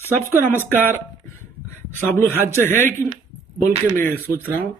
सबको नमस्कार सब लोग हज है कि बोल के मैं सोच रहा हूँ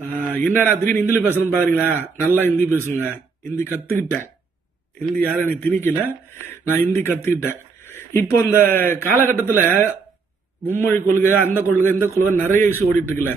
ஆஹ், என்னடா திடீர்னு ஹிந்தியில் பேசணும்னு பாக்குறீங்களா நல்லா ஹிந்தி பேசுங்க ஹிந்தி கற்றுக்கிட்டேன் ஹிந்தி யாரும் எனக்கு திணிக்கல நான் ஹிந்தி கற்றுக்கிட்டேன் இப்போ இந்த காலகட்டத்தில் மும்மொழி கொள்கை அந்த கொள்கை இந்த கொள்கை நிறைய இஷ்யூ ஓடிட்டு இருக்குல்ல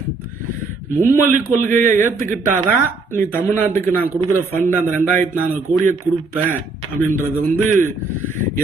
மும்மொழி கொள்கையை ஏற்றுக்கிட்டாதான் நீ தமிழ்நாட்டுக்கு நான் கொடுக்குற ஃபண்ட் அந்த ரெண்டாயிரத்தி நானூறு கோடியை கொடுப்பேன் அப்படின்றது வந்து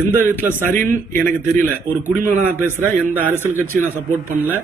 எந்த விதத்தில் சரின்னு எனக்கு தெரியல. ஒரு குடிமகனாக நான் பேசுகிறேன் எந்த அரசியல் கட்சியும் நான் சப்போர்ட் பண்ணல.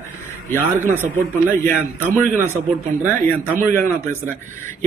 யாருக்கு நான் சப்போர்ட் பண்ணல? என் தமிழுக்கு நான் சப்போர்ட் பண்ணுறேன் என் தமிழுக்காக நான் பேசுகிறேன்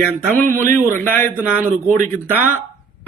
என் தமிழ் மொழி ஒரு ரெண்டாயிரத்து நானூறு கோடிக்கு தான்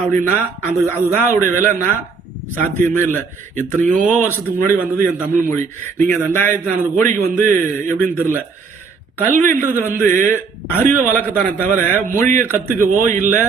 அப்படின்னா அந்த அதுதான் அவருடைய விலைன்னா சாத்தியமே இல்லை. எத்தனையோ வருஷத்துக்கு முன்னாடி வந்தது என் தமிழ் மொழி. நீங்கள் ரெண்டாயிரத்தி நானூறு கோடிக்கு வந்து எப்படின்னு தெரில கல்வின்றது வந்து அறிவை வளர்க்கத்தானே தவிர மொழியை கத்துக்கவோ இல்லை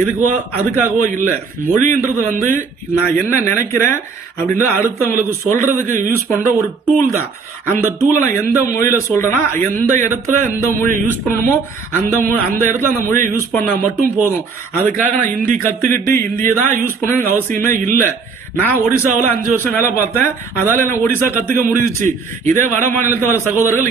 எதுக்கோ அதுக்காகவோ இல்லை. மொழின்றது வந்து நான் என்ன நினைக்கிறேன் அப்படின்றது அடுத்தவங்களுக்கு சொல்றதுக்கு யூஸ் பண்ற ஒரு டூல் தான். அந்த டூலை நான் எந்த மொழியில சொல்றேன்னா எந்த இடத்துல எந்த மொழியை யூஸ் பண்ணணுமோ அந்த மொழி அந்த இடத்துல அந்த மொழியை யூஸ் பண்ணால் மட்டும் போதும். அதுக்காக நான் ஹிந்தி கத்துக்கிட்டு இந்தியை தான் யூஸ் பண்ணணும்னு அவசியமே இல்லை. நான் ஒடிசாவில் அஞ்சு வருஷம் வேலை பார்த்தேன். அதால எனக்கு ஒடிசா கத்துக்க முடிஞ்சிச்சு. இதே வட மாநிலத்தில் வர சகோதரர்கள்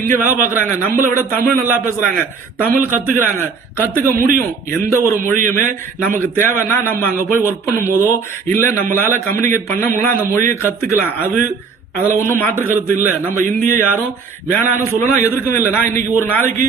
இங்கே வேலை பார்க்குறாங்க. நம்மளை விட தமிழ் நல்லா பேசுறாங்க. தமிழ் கத்துக்கிறாங்க. கத்துக்க முடியும். எந்த ஒரு மொழியுமே நமக்கு தேவைன்னா நம்ம அங்கே போய் ஒர்க் பண்ணும் போதோ இல்லை நம்மளால கம்யூனிகேட் பண்ண முடியல அந்த மொழியை கத்துக்கலாம். அது அதில் ஒன்றும் மாற்று கருத்து இல்லை. நம்ம இந்திய யாரும் வேணான்னு சொல்லலாம் எதிர்க்கவே இல்லை. நான் இன்னைக்கு ஒரு நாளைக்கு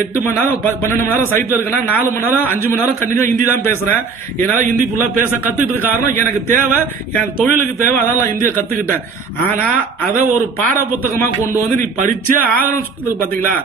எட்டு மணி நேரம் பன்னெண்டு மணி நேரம் சைட்டில் இருக்கேன்னா நாலு மணி நேரம் அஞ்சு மணி நேரம் கண்டினியூ ஹிந்தி தான் பேசுகிறேன் என்னால் ஹிந்தி ஃபுல்லாக பேச கற்றுக்கிட்டு காரணம் எனக்கு தேவை என் தொழிலுக்கு தேவை அதெல்லாம் நான் ஹிந்தியை கற்றுக்கிட்டேன் ஆனால் அதை ஒரு பாட புத்தகமாக கொண்டு வந்து நீ படித்தே ஆகணும்னு சொல்றது பார்த்தீங்களா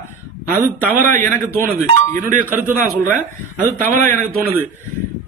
அது தவறாக எனக்கு தோணுது. என்னுடைய கருத்து தான் சொல்கிறேன் அது தவறாக எனக்கு தோணுது.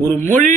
ஒரு மொழி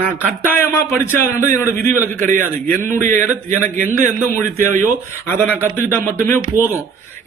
நான் கட்டாயமா படிச்சாகன்றது என்னோட விதிவிலக்கு கிடையாது. என்னுடைய இடத்து எனக்கு எங்க எந்த மொழி தேவையோ அதை நான் கத்துக்கிட்டா மட்டுமே போதும்.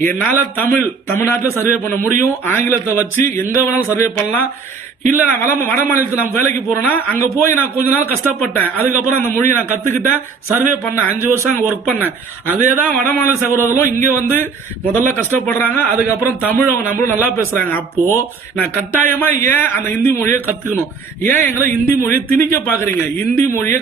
என்னால தமிழ் தமிழ்நாட்டில் சர்வே பண்ண முடியும். ஆங்கிலத்தை வச்சு எங்க வேணாலும் சர்வே பண்ணலாம். இல்ல நான் வட வட மாநிலத்துக்கு நான் வேலைக்கு போறேன்னா அங்க போய் நான் கொஞ்ச நாள் கஷ்டப்பட்டேன். அதுக்கப்புறம் அந்த மொழியை நான் கத்துக்கிட்டேன் சர்வே பண்ணேன். அஞ்சு வருஷம் அங்கே ஒர்க் பண்ணேன். அதே தான் வட மாநில சகோதரர்களும் இங்க வந்து முதல்ல கஷ்டப்படுறாங்க அதுக்கப்புறம் தமிழ் அவங்க நம்மளும் நல்லா பேசுறாங்க. அப்போ நான் கட்டாயமா ஏன் அந்த ஹிந்தி மொழியை கத்துக்கணும்? ஏன் எங்களை ஹிந்தி மொழியை திணிக்க பாக்குறீங்க? ஹிந்தி மொழியை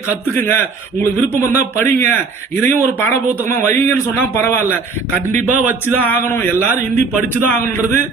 கத்துக்குங்க. உங்களுக்கு விருப்பம் இருந்தா படிங்க. இதையும் ஒரு பாடப்புத்தகமா வைங்கன்னு சொன்னா பரவாயில்ல. கண்டிப்பா வச்சுதான் ஆகணும். எல்லாரும் ஹிந்தி படிச்சுதான் ஆகணுன்றது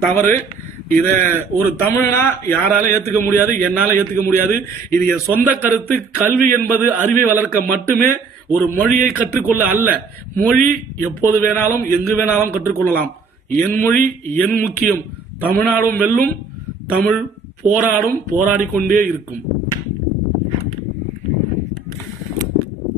தவறு. இத ஒரு தமிழனா யாரால ஏத்துக்க முடியாது என்னால ஏத்துக்க முடியாது. இது என் சொந்த கருத்து. கல்வி என்பது அறிவை வளர்க்க மட்டுமே ஒரு மொழியை கற்றுக்கொள்ள அல்ல. மொழி எப்போது வேணாலும் எங்கு வேணாலும் கற்றுக்கொள்ளலாம். என் மொழி என் முக்கியம். தமிழ்நாடும் வெல்லும் தமிழ் போராடும் போராடி கொண்டே இருக்கும்.